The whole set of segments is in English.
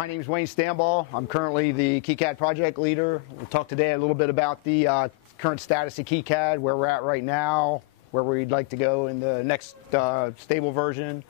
My name is Wayne Stambaugh. I'm currently the KiCad project leader. We'll talk today a little bit about the uh, current status of KiCad, where we're at right now, where we'd like to go in the next uh, stable version.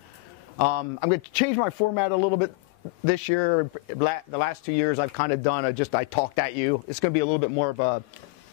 Um, I'm going to change my format a little bit this year. The last two years, I've kind of done a just I talked at you. It's going to be a little bit more of a,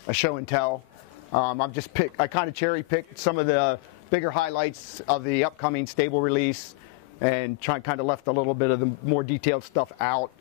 a show and tell. Um, I've just picked, I kind of cherry picked some of the bigger highlights of the upcoming stable release and try kind of left a little bit of the more detailed stuff out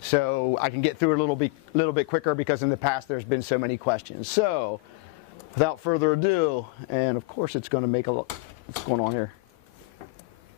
so I can get through it a little bit little bit quicker because in the past there's been so many questions. So without further ado, and of course it's going to make a look. What's going on here?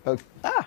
Okay. Ah,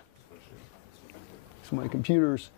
so my computers.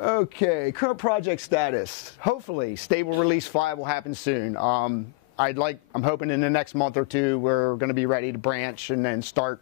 Okay, current project status. Hopefully, stable release five will happen soon. Um, I'd like. I'm hoping in the next month or two we're going to be ready to branch and then start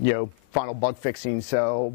you know, final bug fixing. So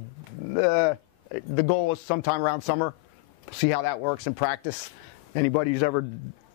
uh, the goal is sometime around summer. See how that works in practice. Anybody who's ever,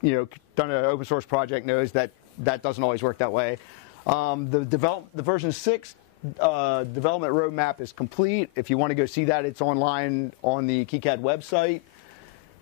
you know, done an open source project knows that that doesn't always work that way. Um, the develop the version six uh, development roadmap is complete. If you want to go see that, it's online on the KiCad website.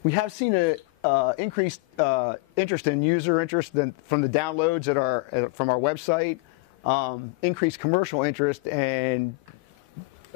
We have seen a uh, increased uh, interest in user interest in, from the downloads that are uh, from our website um, increased commercial interest. And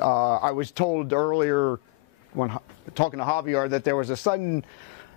uh, I was told earlier when talking to Javier that there was a sudden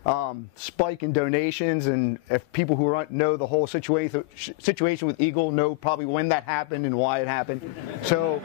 um, spike in donations, and if people who know the whole situation situation with Eagle know probably when that happened and why it happened. So,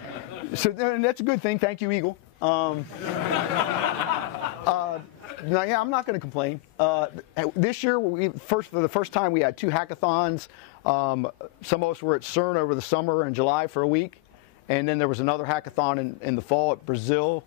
so that's a good thing. Thank you, Eagle. Um, uh, yeah, I'm not going to complain. Uh, this year, we first for the first time, we had two hackathons. Um, some of us were at CERN over the summer in July for a week, and then there was another hackathon in, in the fall at Brazil,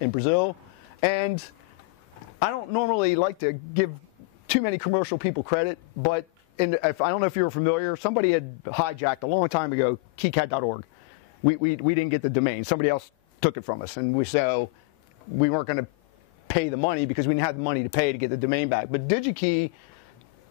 in Brazil. And I don't normally like to give too many commercial people credit, but in, if, I don't know if you're familiar, somebody had hijacked a long time ago KiCad.org. We, we, we didn't get the domain. Somebody else took it from us, and we so we weren't going to pay the money because we didn't have the money to pay to get the domain back. But DigiKey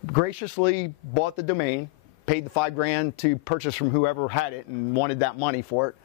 graciously bought the domain, paid the five grand to purchase from whoever had it and wanted that money for it,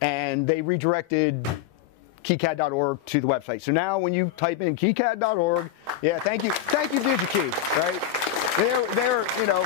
and they redirected kicad.org to the website. So now when you type in kicad.org, yeah, thank you, thank you, DigiKey, right? They're, they're, you know,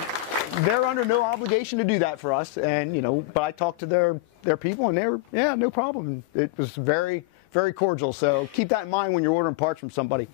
they're under no obligation to do that for us, and you know, but I talked to their their people, and they were, yeah, no problem. It was very very cordial. So keep that in mind when you're ordering parts from somebody.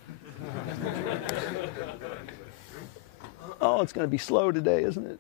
oh, it's going to be slow today, isn't it?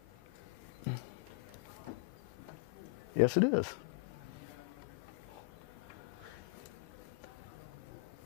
Yes, it is.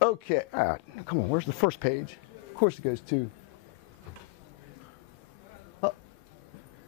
Okay, ah, come on, where's the first page? Of course it goes to. Oh.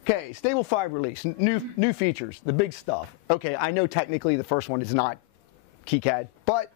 Okay, Stable 5 release, new, new features, the big stuff. Okay, I know technically the first one is not KiCad. But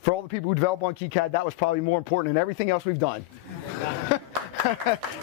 for all the people who develop on KiCad, that was probably more important than everything else we've done.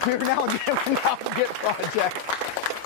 We're now a now Git project.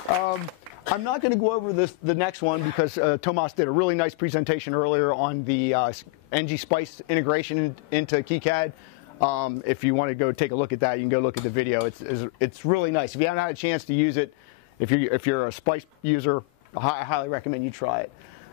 Um, I'm not going to go over this the next one because uh, Tomas did a really nice presentation earlier on the uh, ngSpice integration in, into KiCad. Um, if you want to go take a look at that, you can go look at the video. It's, it's, it's really nice. If you haven't had a chance to use it, if you're, if you're a Spice user, I highly recommend you try it.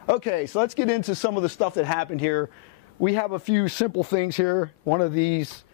Okay, so let's get into some of the stuff that happened here. We have a few simple things here. One of these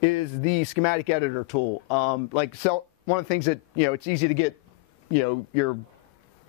is the schematic editor tool. Um, like so, one of the things that you know it's easy to get, you know, your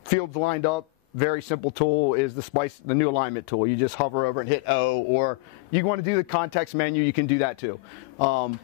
fields lined up. Very simple tool is the splice, the new alignment tool. You just hover over and hit O, or you want to do the context menu, you can do that too. Um,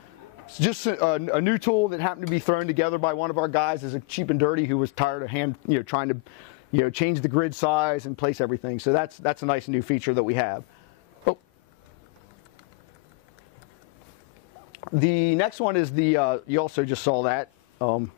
it's just a, a, new tool that happened to be thrown together by one of our guys as a cheap and dirty who was tired of hand, you know, trying to you know, change the grid size and place everything. So that's, that's a nice new feature that we have. Oh. The next one is the, uh, you also just saw that. Um,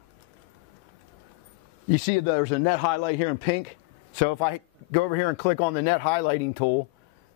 you see there's a net highlight here in pink. So if I go over here and click on the net highlighting tool,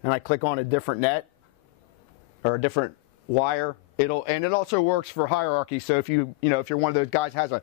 and I click on a different net or a different wire, it'll and it also works for hierarchy. So if you you know if you're one of those guys has a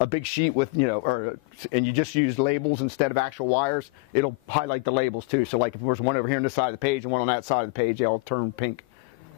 a big sheet with you know or and you just use labels instead of actual wires it'll highlight the labels too. So like if there's one over here on this side of the page and one on that side of the page they'll turn pink.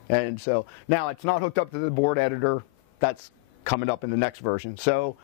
And so now it's not hooked up to the board editor. That's coming up in the next version. So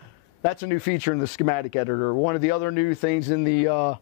that's a new feature in the schematic editor. One of the other new things in the uh,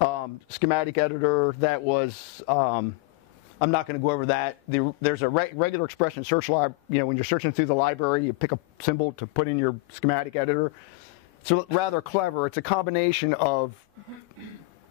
um, schematic editor that was um, I'm not going to go over that. The, there's a re- regular expression search lib. You know, when you're searching through the library, you pick a symbol to put in your schematic editor. It's rather clever. It's a combination of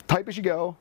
type as you go,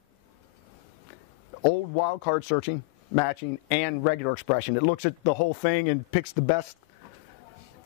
old wildcard searching, matching, and regular expression. It looks at the whole thing and picks the best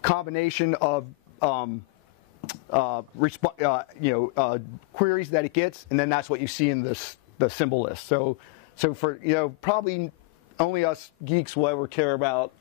combination of um, uh, resp- uh, you know uh, queries that it gets, and then that's what you see in this the symbol list. So, so for you know probably only us geeks will ever care about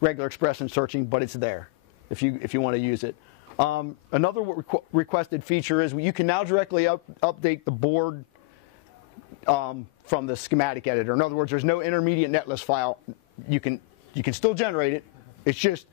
regular expression searching, but it's there if you if you want to use it. Um, another requ- requested feature is you can now directly up, update the board um, from the schematic editor. In other words, there's no intermediate netlist file. You can you can still generate it. It's just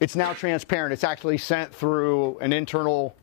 it's now transparent. It's actually sent through an internal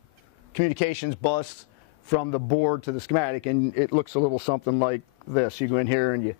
communications bus from the board to the schematic, and it looks a little something like this. You go in here and you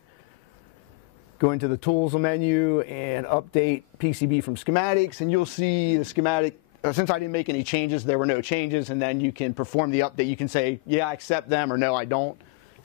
go into the tools menu and update PCB from schematics, and you'll see the schematic. Uh, since I didn't make any changes, there were no changes, and then you can perform the update. You can say, yeah, I accept them, or no, I don't,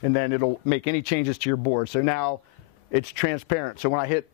and then it'll make any changes to your board. So now it's transparent. So when I hit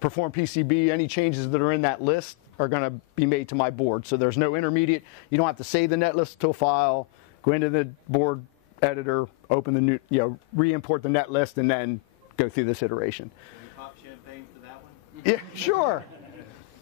perform PCB, any changes that are in that list are going to be made to my board. So there's no intermediate. You don't have to save the netlist to a file, go into the board editor, open the new, you know, re-import the netlist, and then go through this iteration. Pop champagne for that one? Yeah, sure,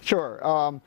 sure. Um,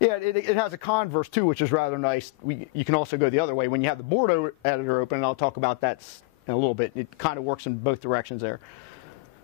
yeah, it, it, has a converse too, which is rather nice. We, you can also go the other way when you have the board o- editor open, and I'll talk about that in a little bit. It kind of works in both directions there.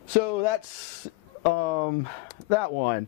So that's um, that one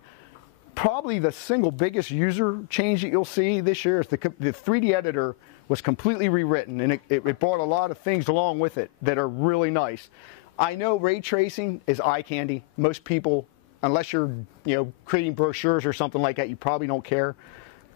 probably the single biggest user change that you'll see this year is the, the 3D editor was completely rewritten and it, it, brought a lot of things along with it that are really nice. I know ray tracing is eye candy. Most people, unless you're you know creating brochures or something like that, you probably don't care.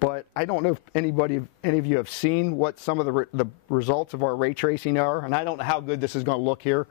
But I don't know if anybody, any of you have seen what some of the, re, the results of our ray tracing are, and I don't know how good this is going to look here.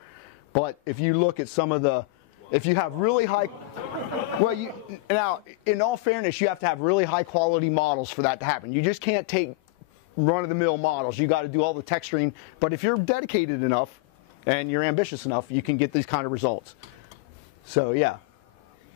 But if you look at some of the if you have really high, well, you now in all fairness, you have to have really high quality models for that to happen. You just can't take run-of-the-mill models. You got to do all the texturing. But if you're dedicated enough and you're ambitious enough, you can get these kind of results. So yeah,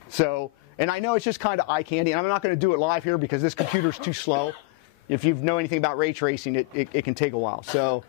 so and I know it's just kind of eye candy, and I'm not going to do it live here because this computer's too slow. If you know anything about ray tracing, it, it, it, can take a while. So,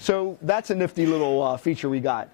so that's a nifty little uh, feature we got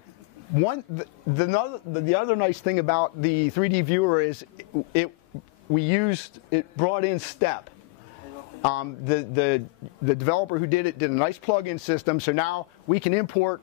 one the, the, the, other nice thing about the 3D viewer is it, it we used it brought in step. Um, the, the the developer who did it did a nice plug-in system, so now we can import,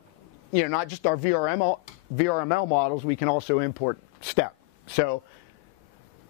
you know, not just our VRML VRML models, we can also import step. So,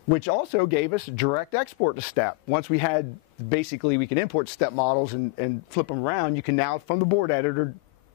which also gave us direct export to step. Once we had basically we can import step models and, and flip them around, you can now from the board editor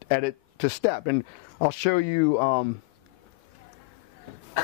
edit to step. And I'll show you, um,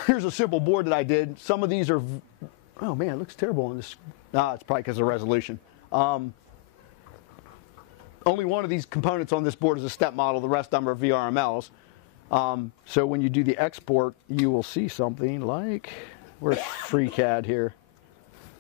here's a simple board that I did. Some of these are, oh man, it looks terrible on this. Ah, it's probably because of resolution. Um, only one of these components on this board is a step model. The rest of them are VRMLs. Um, so when you do the export, you will see something like, where's FreeCAD here?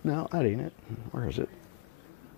No, that ain't it. Where is it?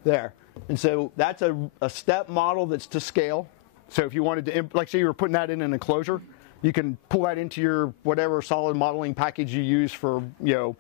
There. And so that's a, a step model that's to scale. So if you wanted to, like say you were putting that in an enclosure, you can pull that into your whatever solid modeling package you use for, you know,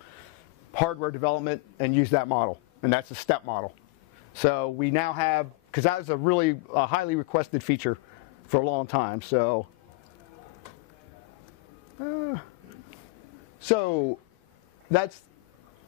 hardware development and use that model. And that's a step model. So we now have, because that was a really a highly requested feature for a long time. So, uh, so that's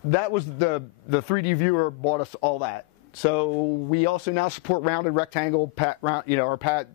that was the the 3D viewer bought us all that. So we also now support rounded rectangle, pat, round, you know, our pat.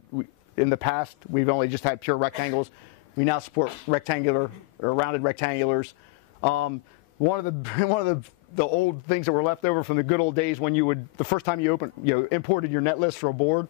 In the past, we've only just had pure rectangles. We now support rectangular or rounded rectangulars. Um, one of the one of the the old things that were left over from the good old days when you would the first time you opened you know imported your netlist for a board,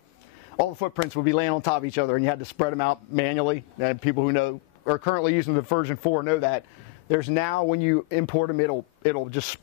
all the footprints would be laying on top of each other, and you had to spread them out manually. And people who know are currently using the version four know that. There's now when you import them, it'll it'll just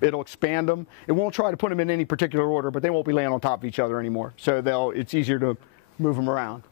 it'll expand them. It won't try to put them in any particular order, but they won't be laying on top of each other anymore. So they'll it's easier to move them around.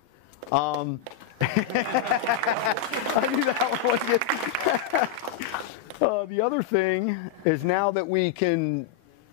Um, I knew that one uh, the other thing is now that we can,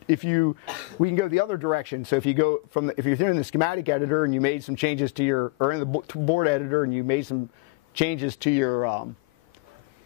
if you, we can go the other direction. So if you go from, the, if you're in the schematic editor and you made some changes to your, or in the board editor and you made some changes to your um,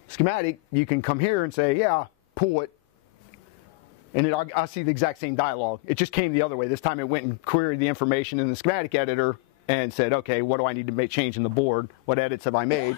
schematic, you can come here and say, yeah, pull it. And it, I, see the exact same dialogue. It just came the other way. This time it went and queried the information in the schematic editor and said, okay, what do I need to make change in the board? What edits have I made?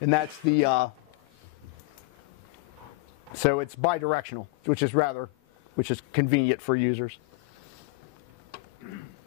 And that's the, uh, so it's bidirectional, which is rather, which is convenient for users.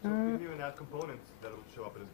So didn't even add components that will show up in the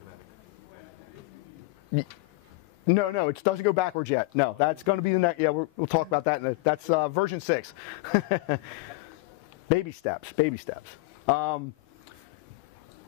schematic. No, no, it doesn't go backwards yet. No, that's going to be the next. Yeah, we're, we'll talk about that. In the, that's uh, version six. baby steps, baby steps. Um,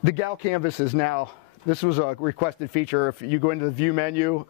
the GAL canvas is now. This was a requested feature. If you go into the view menu,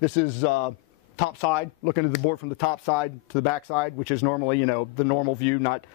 this is uh, top side, looking at the board from the top side to the back side, which is normally you know the normal view. Not.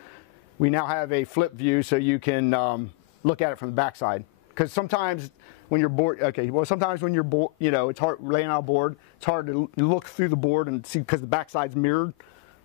We now have a flip view, so you can um, look at it from the back side. Because sometimes when you're bored, okay, well sometimes when you're bored, you know, it's hard laying out a board. It's hard to look through the board and see because the back backside's mirrored.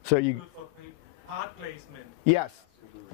So you, part placement. yes.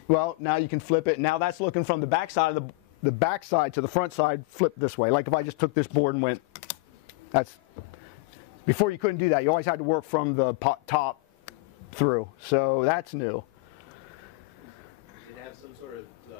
Well, now you can flip it. Now that's looking from the backside of the the backside to the front side, flip this way. Like if I just took this board and went, that's before you couldn't do that. You always had to work from the top through. So that's new. It have some sort of uh,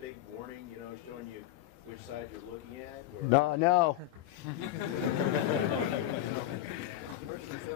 big warning, you know, showing you which side you're looking at? Or No, no.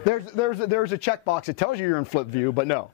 there's there's a, there's a checkbox that tells you you're in flip view, but no.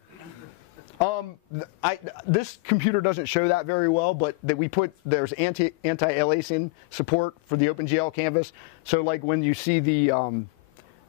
Um, I, this computer doesn't show that very well, but that we put there's anti anti-aliasing support for the OpenGL canvas. So like when you see the um,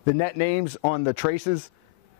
the net names on the traces,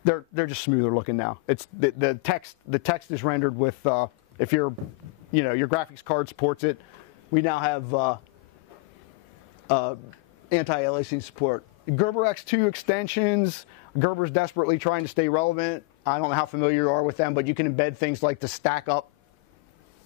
they're they're just smoother looking now. It's the, the text the text is rendered with uh, if your you know your graphics card supports it. We now have uh, uh, anti-aliasing support. Gerber X2 extensions. Gerber's desperately trying to stay relevant. I don't know how familiar you are with them, but you can embed things like to stack up,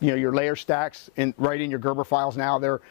you know, your layer stacks in right in your Gerber files now. They're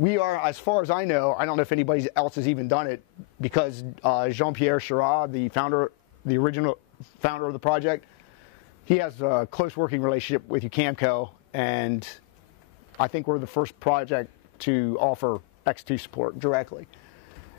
we are, as far as I know, I don't know if anybody else has even done it, because uh, Jean-Pierre Charras, the founder, the original founder of the project, he has a close working relationship with UCAMCO, and I think we're the first project to offer X2 support directly.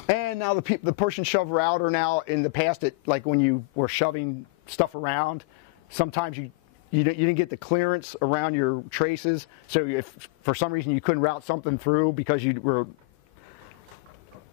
And now the, pe- the push and shove router now in the past, it, like when you were shoving stuff around, sometimes you, you, didn't, get the clearance around your traces. So if for some reason you couldn't route something through because you were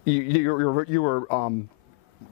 you, you, you were, you were um,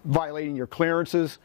violating your clearances,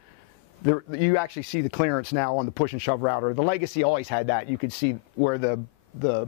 there, you actually see the clearance now on the push and shove router. The legacy always had that. You could see where the the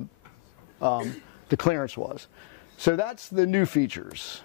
um, the clearance was. So that's the new features.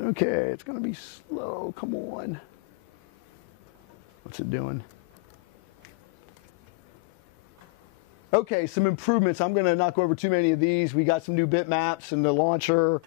Okay, it's going to be slow. Come on. What's it doing? Okay, some improvements. I'm going to not go over too many of these. We got some new bitmaps in the launcher.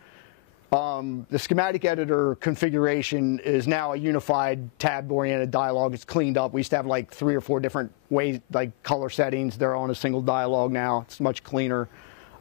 Um, the schematic editor configuration is now a unified tab-oriented dialog. It's cleaned up. We used to have like three or four different ways, like color settings. They're on a single dialog now. It's much cleaner.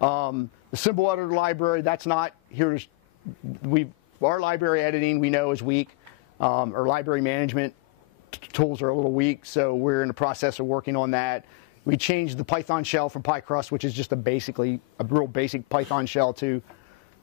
Um, the symbol editor library, that's not here. To, we our library editing we know is weak. Um, our library management tools are a little weak, so we're in the process of working on that. We changed the Python shell from PyCrust, which is just a basically a real basic Python shell, to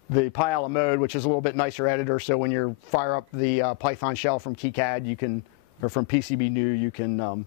the PyAlaMode, which is a little bit nicer editor. So when you fire up the uh, Python shell from KiCad, you can, or from Pcbnew, you can um,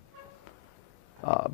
uh,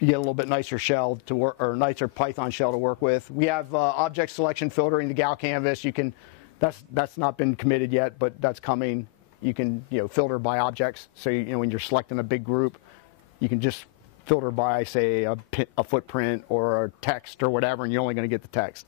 get a little bit nicer shell to work, or nicer Python shell to work with. We have uh, object selection filtering the GAL canvas. You can, that's that's not been committed yet, but that's coming. You can you know filter by objects. So you, know when you're selecting a big group, you can just filter by say a, a footprint or a text or whatever, and you're only going to get the text.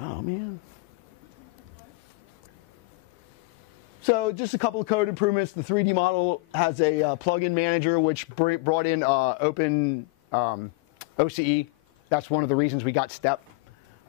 Oh man. So just a couple of code improvements. The 3D model has a uh, plugin manager which br- brought in uh, Open um, OCE. That's one of the reasons we got Step.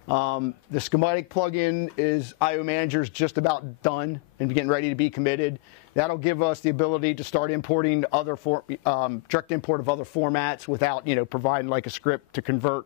Um, the schematic plugin is IO Manager's just about done and getting ready to be committed. That'll give us the ability to start importing other for, um, direct import of other formats without you know providing like a script to convert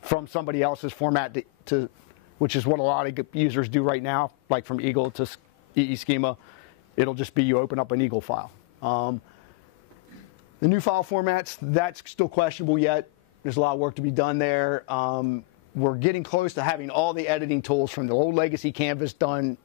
from somebody else's format to, to which is what a lot of users do right now, like from Eagle to Eeschema. It'll just be you open up an Eagle file. Um, the new file formats, that's still questionable yet. There's a lot of work to be done there. Um, we're getting close to having all the editing tools from the old legacy canvas done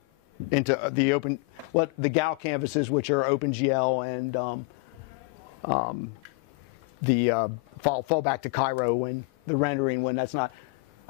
into the open what the GAL canvases which are OpenGL and um, um, the uh, fall fall back to Cairo when the rendering when that's not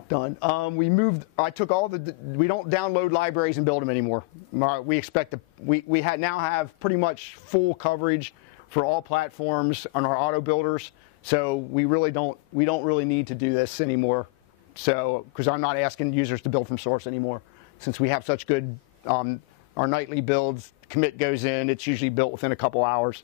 done. Um, we moved. I took all the. We don't download libraries and build them anymore. Uh, We expect to. We we had now have pretty much full coverage for all platforms on our auto builders. So we really don't. We don't really need to do this anymore. So because I'm not asking users to build from source anymore, since we have such good. Um, our nightly builds commit goes in. It's usually built within a couple hours,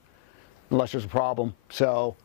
unless there's a problem. So.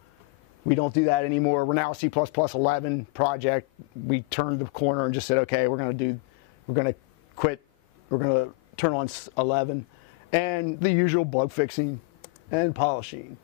We don't do that anymore. We're now a C++ 11 project. We turned the corner and just said, okay, we're going to do, we're going to quit. We're going to turn on 11, and the usual bug fixing and polishing.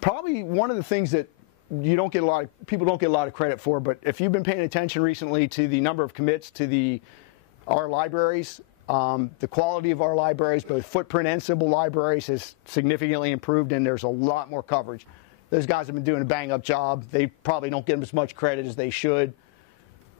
Probably one of the things that you don't get a lot of people don't get a lot of credit for, but if you've been paying attention recently to the number of commits to the our libraries, um, the quality of our libraries, both footprint and symbol libraries, has significantly improved, and there's a lot more coverage. Those guys have been doing a bang up job. They probably don't get them as much credit as they should.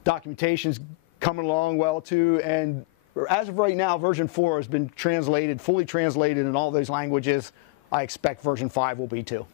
Documentation's coming along well too, and as of right now, version 4 has been translated, fully translated in all those languages. I expect version 5 will be too,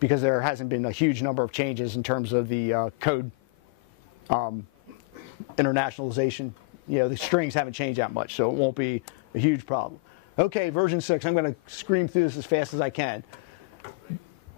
because there hasn't been a huge number of changes in terms of the uh, code um, internationalization. You know, the strings haven't changed that much, so it won't be a huge problem. Okay, version 6. I'm going to scream through this as fast as I can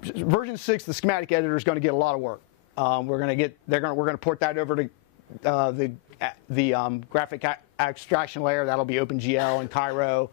version six, the schematic editor is going to get a lot of work. Um, we're going to get, they're going, to, we're going to port that over to uh, the the um, graphic abstraction layer. That'll be OpenGL and Cairo.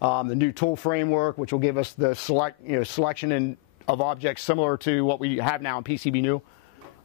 Um, the new tool framework, which will give us the select, you know, selection in, of objects similar to what we have now in PCB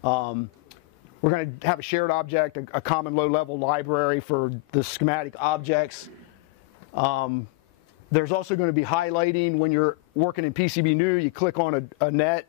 Um, we're going to have a shared object, a, a common low-level library for the schematic objects. Um, there's also going to be highlighting when you're working in Pcbnew. You click on a, a net,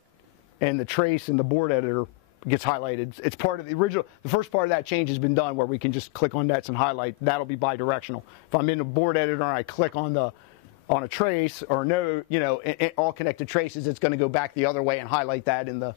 and the trace and the board editor gets highlighted. It's part of the original. The first part of that change has been done, where we can just click on nets and highlight. That'll be bi-directional. If I'm in the board editor and I click on the on a trace or no, you know, i- i- all connected traces, it's going to go back the other way and highlight that in the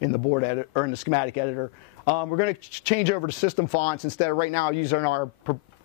in the board edit or in the schematic editor. Um, we're going to ch- change over to system fonts instead of right now using our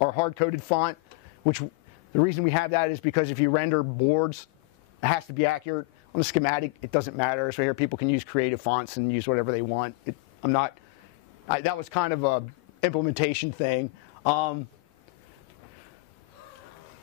our hard coded font, which the reason we have that is because if you render boards, it has to be accurate. On the schematic, it doesn't matter. So here people can use creative fonts and use whatever they want. It, I'm not. I, that was kind of a implementation thing. Um,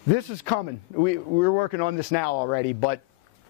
this is coming. We, we're working on this now already, but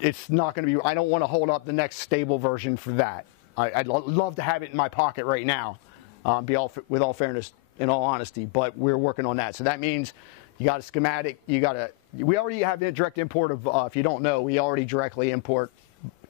it's not going to be. I don't want to hold up the next stable version for that. I, I'd lo- love to have it in my pocket right now, um, be all, with all fairness, in all honesty. But we're working on that. So that means you got a schematic. You got a. We already have the direct import of. Uh, if you don't know, we already directly import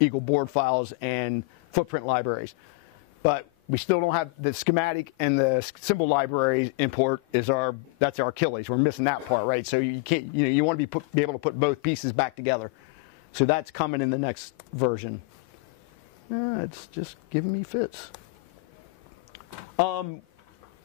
Eagle board files and footprint libraries, but we still don't have the schematic and the symbol library import is our that's our Achilles. We're missing that part, right? So you can't you know you want to be put, be able to put both pieces back together. So that's coming in the next version. Uh, it's just giving me fits. Um,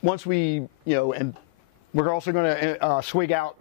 once we you know and we're also going to uh, swig out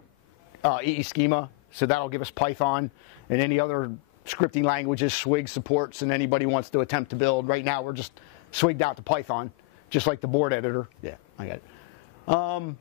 uh, Eeschema, so that'll give us Python and any other scripting languages Swig supports, and anybody wants to attempt to build. Right now, we're just swigged out to Python, just like the board editor. Yeah, I got it. Um,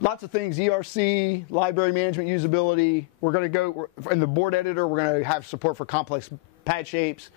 lots of things: ERC, library management, usability. We're going to go in the board editor. We're going to have support for complex pad shapes.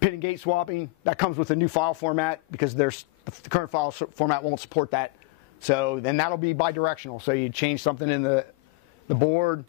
Pin and gate swapping that comes with a new file format because there's the current file format won't support that. So then that'll be bidirectional. So you change something in the the board,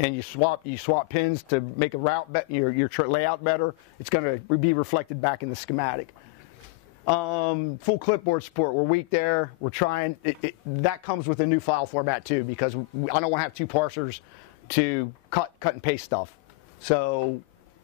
and you swap you swap pins to make a route be- your your layout better. It's going to be reflected back in the schematic. Um, full clipboard support. We're weak there. We're trying. It, it, that comes with a new file format too because I don't want to have two parsers to cut cut and paste stuff. So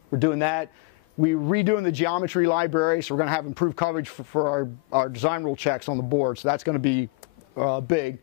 we're doing that. We're redoing the geometry library, so we're going to have improved coverage for, for our, our design rule checks on the board. So that's going to be uh, big,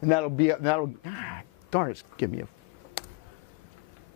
and that'll be that'll. Ah, darn it! Give me a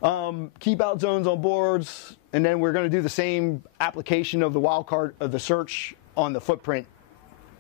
um, keep out zones on boards, and then we're going to do the same application of the wildcard of the search on the footprint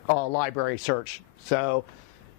uh, library search. So,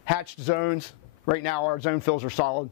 hatched zones. Right now, our zone fills are solid.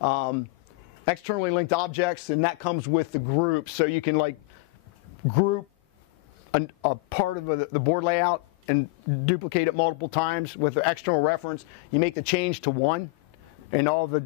Um, externally linked objects, and that comes with the group, so you can like group an, a part of the, the board layout and duplicate it multiple times with the external reference. You make the change to one, and all the,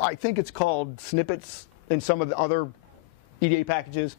I think it's called snippets in some of the other EDA packages.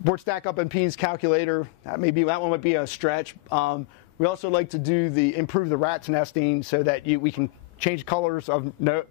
Board stack up impedance calculator. That may be that one might be a stretch. Um, we also like to do the improve the rats nesting so that you, we can change colors of, no,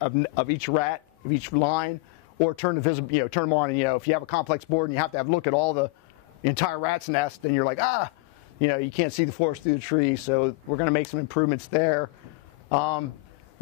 of, of each rat of each line, or turn the visible you know turn them on. And you know if you have a complex board and you have to have look at all the, the entire rat's nest, then you're like ah, you know you can't see the forest through the tree. So we're going to make some improvements there. Um,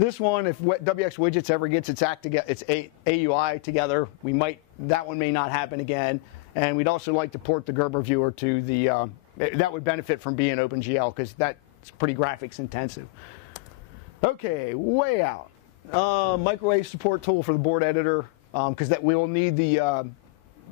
this one, if wxWidgets ever gets its act together, its AUI together, we might that one may not happen again. And we'd also like to port the Gerber viewer to the uh, that would benefit from being OpenGL because that's pretty graphics intensive. Okay, way out. Uh, microwave support tool for the board editor because um, that we will need the, uh,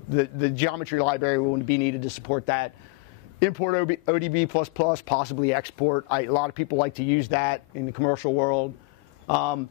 the the geometry library will be needed to support that. Import ODB++, possibly export. I, a lot of people like to use that in the commercial world. Um,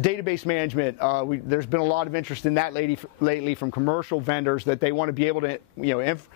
database management. Uh, we, there's been a lot of interest in that lately, lately from commercial vendors that they want to be able to, you know, inf-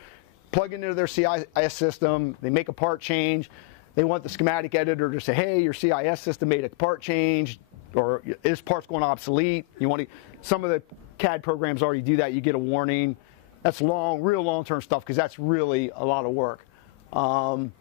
plug into their CIS system. They make a part change. They want the schematic editor to say, "Hey, your CIS system made a part change, or this part's going obsolete." You want to. Some of the CAD programs already do that. You get a warning. That's long, real long-term stuff because that's really a lot of work. Um,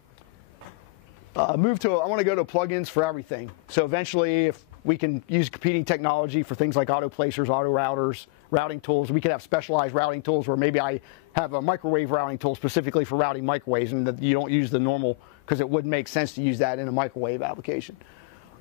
uh, move to. I want to go to plugins for everything. So eventually, if we can use competing technology for things like auto placers, auto routers, routing tools. We could have specialized routing tools where maybe I have a microwave routing tool specifically for routing microwaves and that you don't use the normal because it wouldn't make sense to use that in a microwave application.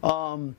Um,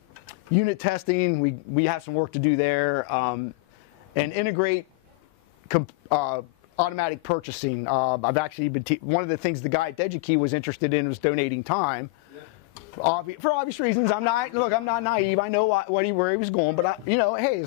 unit testing, we, we have some work to do there. Um, and integrate uh, automatic purchasing. Uh, I've actually been, one of the things the guy at DigiKey was interested in was donating time for obvious reasons. I'm not look. I'm not naive. I know what he, where he was going, but I, you know, hey,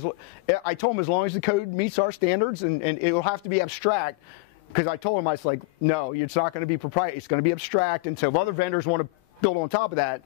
I told him as long as the code meets our standards, and, and it will have to be abstract. Because I told him I was like, no, it's not going to be proprietary. It's going to be abstract. And so if other vendors want to build on top of that,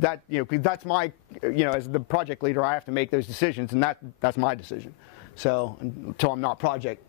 that you know, that's my, you know, as the project leader, I have to make those decisions, and that that's my decision. So until I'm not project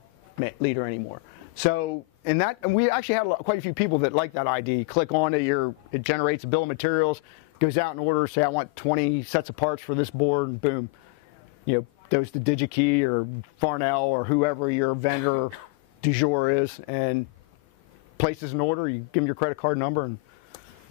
leader anymore. So and that and we actually had quite a few people that like that ID. Click on it, your it generates a bill of materials, goes out in order. Say I want 20 sets of parts for this board, and boom, you know, goes to DigiKey or Farnell or whoever your vendor du jour is, and places an order. You give them your credit card number, and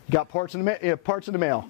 you got parts in the ma- parts in the mail.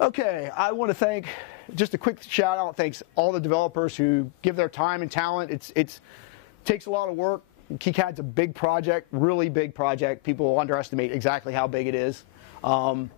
Okay, I want to thank just a quick shout out. Thanks all the developers who give their time and talent. It's it's takes a lot of work. KiCad's a big project, really big project. People underestimate exactly how big it is. Um,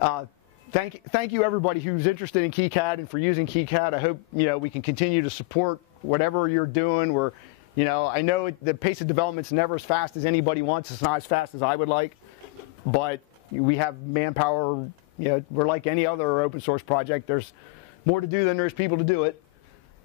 uh, thank, thank you everybody who's interested in KiCad and for using KiCad. I hope you know we can continue to support whatever you're doing. We're, you know, I know the pace of development's never as fast as anybody wants. It's not as fast as I would like, but we have manpower. You know, we're like any other open source project. There's more to do than there's people to do it.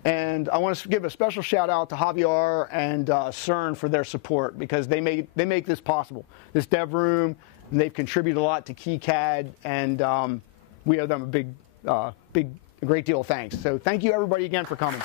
And I want to give a special shout out to Javier and uh, CERN for their support because they make, they make this possible. This dev room, and they've contributed a lot to KiCad, and um, we owe them a big, uh, big, a great deal of thanks. So thank you everybody again for coming.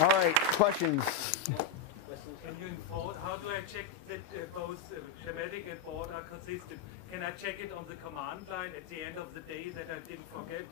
All right, questions? How do I check that uh, both uh, schematic and board are consistent? Can I check it on the command line at the end of the day that I didn't forget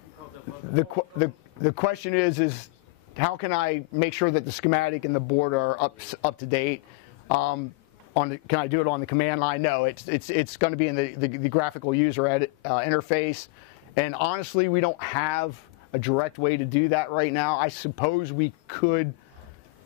the, qu- the the question is is how can I make sure that the schematic and the board are up up to date? Um, on the, can I do it on the command line? No, it's it's it's going to be in the, the, the graphical user edit, uh, interface. And honestly, we don't have a direct way to do that right now. I suppose we could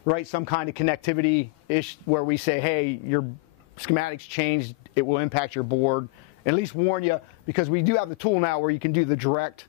write some kind of connectivity ish where we say, hey, your schematics changed, it will impact your board at least warn you because we do have the tool now where you can do the direct.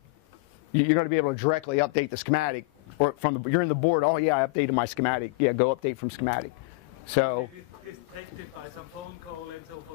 You're going to be able to directly update the schematic, or from the you're in the board. Oh yeah, I updated my schematic. Yeah, go update from schematic. So.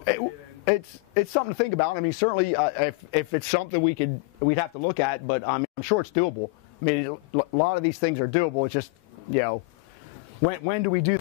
It, it's it's something to think about. I mean, certainly uh, if if it's something we could we'd have to look at, but I mean, I'm sure it's doable. I mean, a lot of these things are doable. It's just you know, when when do we do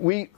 we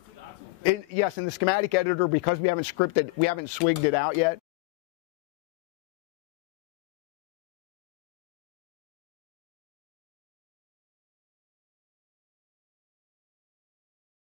In, yes, in the schematic editor, because we haven't scripted, we haven't swigged it out yet.